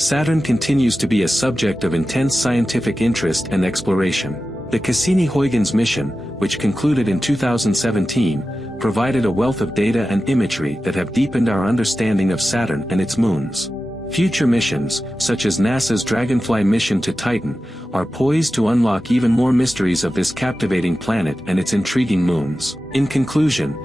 Saturn continues to be a subject of intense scientific interest and exploration. The Cassini-Huygens mission, which concluded in 2017, provided a wealth of data and imagery that have deepened our understanding of Saturn and its moons. Future missions, such as NASA's Dragonfly mission to Titan, are poised to unlock even more mysteries of this captivating planet and its intriguing moons. In conclusion,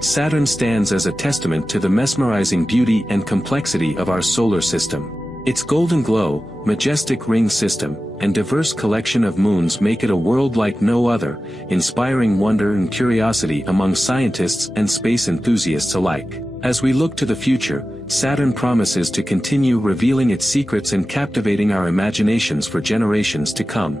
Saturn stands as a testament to the mesmerizing beauty and complexity of our solar system. Its golden glow, majestic ring system, and diverse collection of moons make it a world like no other, inspiring wonder and curiosity among scientists and space enthusiasts alike. As we look to the future, Saturn promises to continue revealing its secrets and captivating our imaginations for generations to come.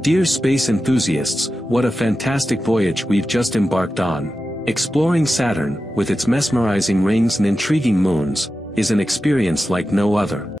Dear space enthusiasts, what a fantastic voyage we've just embarked on. Exploring Saturn, with its mesmerizing rings and intriguing moons, is an experience like no other.